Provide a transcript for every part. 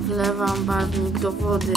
wlewam barwnik do wody.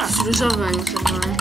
Jest różowy, a nie czerwony.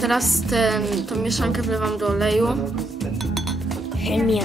Teraz ten, tą mieszankę wlewam do oleju. Chemia.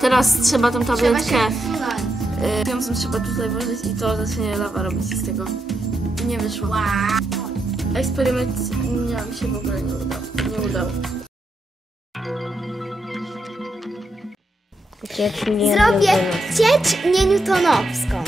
Teraz trzeba tą tabletkę, wsunąć. y, ją trzeba tutaj włożyć i to zacznie lawa robić z tego. Nie wyszło. Eksperyment nie, mi się w ogóle nie udał. Nie udał. Ciecz nie Zrobię ciecz nienewtonowską.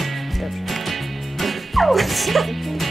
Wody.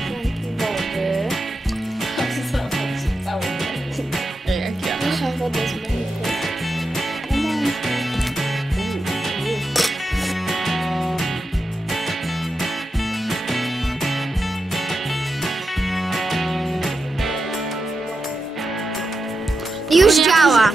Już działa.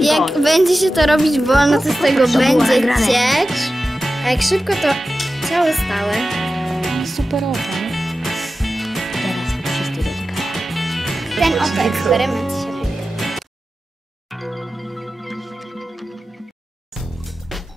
Jak będzie się to robić wolno, to z tego będzie ciecz. A jak szybko, to ciało stałe. Superowa. Teraz wszyscy dotykają. Ten oto eksperyment się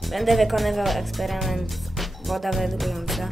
Będę wykonywał eksperyment woda wędrująca.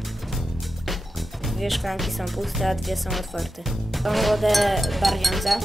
Dwie szklanki są puste, a dwie są otwarte. Tą wodę barwiąca.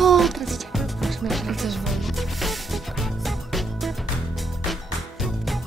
O, teraz idzie.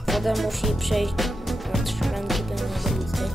Woda musi przejść od szklanki do niezabitej.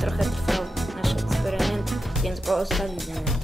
Trochę trwał nasz eksperyment, więc go ostawimy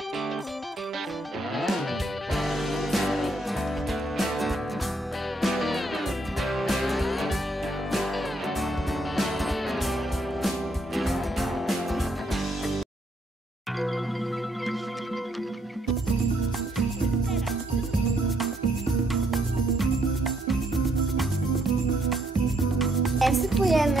Wsypujemy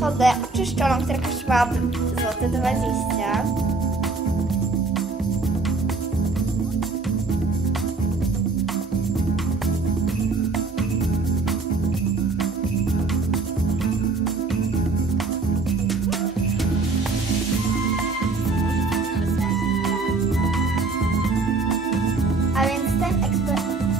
sodę oczyszczoną, która kosztowała złote 20. A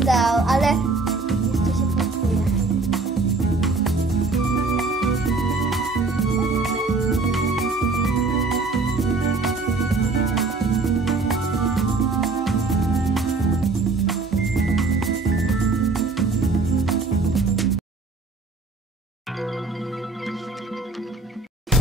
udał, ale jeszcze się pracuje.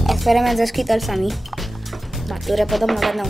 Eksperyment ze Skittlesami, które podobno będą.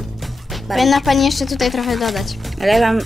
Powinna Pani jeszcze tutaj trochę dodać. Lewam,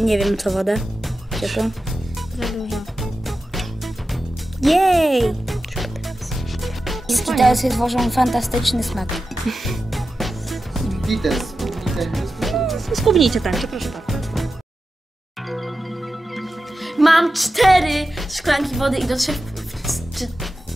nie wiem co wodę. Ciepłą. Za dużo. Jej! Skittlesy tworzą fantastyczny smak. Beatles. Spróbujcie tak, proszę bardzo. Mam cztery szklanki wody i do trzech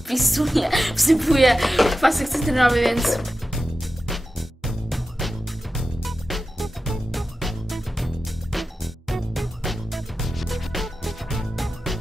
wpisuję, wsypuję kwasek cytrynowy, więc...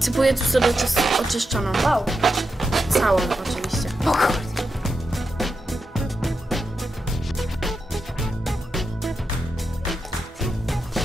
Sypuję tu sobie czys- oczyszczoną. Wow. Całą oczywiście. O kurde.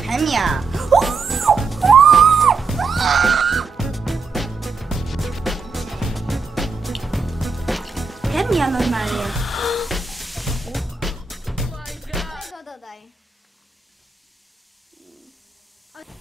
Chemia. Chemia normalnie.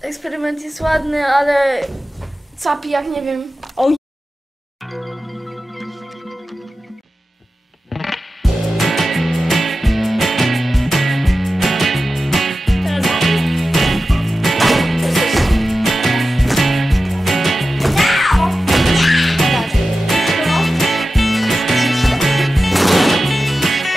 Eksperyment jest ładny, ale capi jak nie wiem. Oj.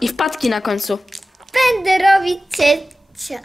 I wpadki na końcu. Będę robić ciecia.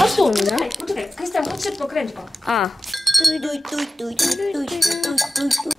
Poszło, no. poczekaj, poczekaj. Krystian, chodź szybko, kręć go. A,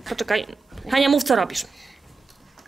poczekaj. Hania, mów co robisz.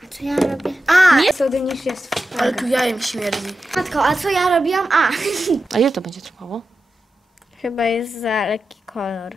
A co ja robię? A, Nie? słody niż jest w Ale tu jajem śmierdzi. Matko, a co ja robiłam? A. A ile to będzie trwało? Chyba jest za lekki kolor.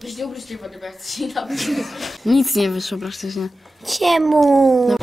Byś nie ubryźli wody, bo jak coś nie Nic nie wyszło praktycznie. Czemu? No.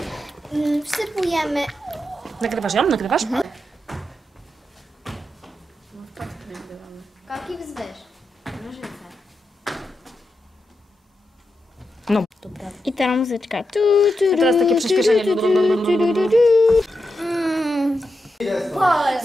Mm, wsypujemy. Nagrywasz ją? Nagrywasz? Mhm. Koki wzwyż. Nożyce. No. I ta muzyczka. Tu, tu, A teraz takie przyspieszenie.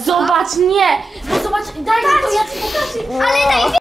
Zobacz, nie! No zobacz, daj mi to, ja ci pokażę. Ale